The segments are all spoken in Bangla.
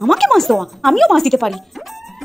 আমাকে মাছ দেওয়া আমিও মাছ দিতে পারি।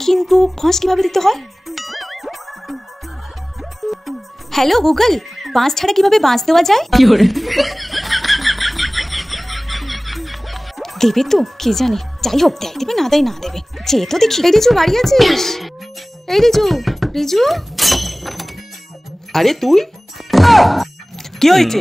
কিন্তু ফাঁস কীভাবে দিতে হয়? হ্যালো গুগল বাঁশ ছাড়া কীভাবে বাঁশ দেওয়া যায়? দেবে তো কে জানে? যাই হোক দেয় দেবে না দেয় না দেবে। চেয়ে তো দেখি। এই রিজু বাড়ি আছিস? এই রিজু রিজু? আরে তুই? কি হয়েছে?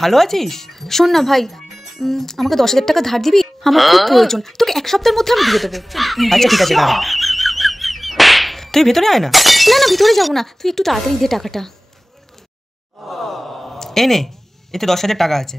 ভালো আছিস? শোন না ভাই উম, আমাকে দশ হাজার টাকা ধার দিবি? আমার খুব প্রয়োজন। তোকে এক সপ্তাহের মধ্যে আমি দিয়ে দেবো। আচ্ছা ঠিক আছে দাঁড়া। তুই ভেতরে আয় না। না না ভিতরে যাব না। তুই একটু তাড়াতাড়ি দে টাকাটা। এনে এতে দশ হাজার টাকা আছে।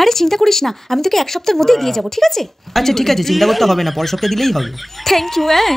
আরে চিন্তা করিস না। আমি তোকে এক সপ্তাহের মধ্যেই দিয়ে যাব ঠিক আছে? আচ্ছা ঠিক আছে চিন্তা করতে হবে না। পরের সপ্তাহে দিলেই হবে। থ্যাংক ইউ হ্যাঁ।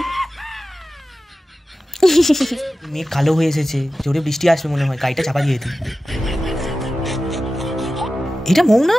মেঘ কালো হয়ে এসেছে। জোরে বৃষ্টি আসবে মনে হয়। গাড়িটা চাপা দিয়ে দিই। এটা মৌ না?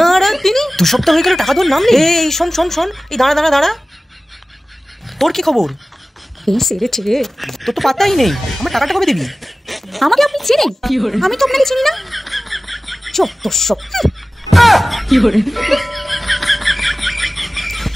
দাঁড়া তিনি? দু সপ্তাহ হয়ে গেল টাকা তোর নাম নেই? এই শোন শোন শোন। এই দাঁড়া দাঁড়া দাঁড়া। তোর কি খবর? এই সেরেছে রে। তোর তো পাত্তাই নেই। আমার টাকাটা কবে দিবি? আমাকে আপনি চেনেন? আমি তো আপনাকে চিনি না। চত্ব সব।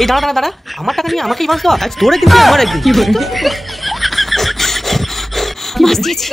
এই দাঁড়া দাঁড়া দাঁড়া। আমার টাকা নিয়ে আমাকেই বাঁচ দেওয়া আজ তোর একদিন কি আমার একদিন? মাছ দিয়েছি।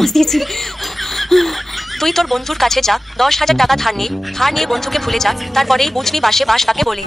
মাছ দিয়েছি। তুই তোর বন্ধুর কাছে যা, দশ হাজার টাকা ধার নে, ধার নিয়ে বন্ধুকে ভুলে যা, তারপরেই বুঝবি বাসে বাস কাকে বলে।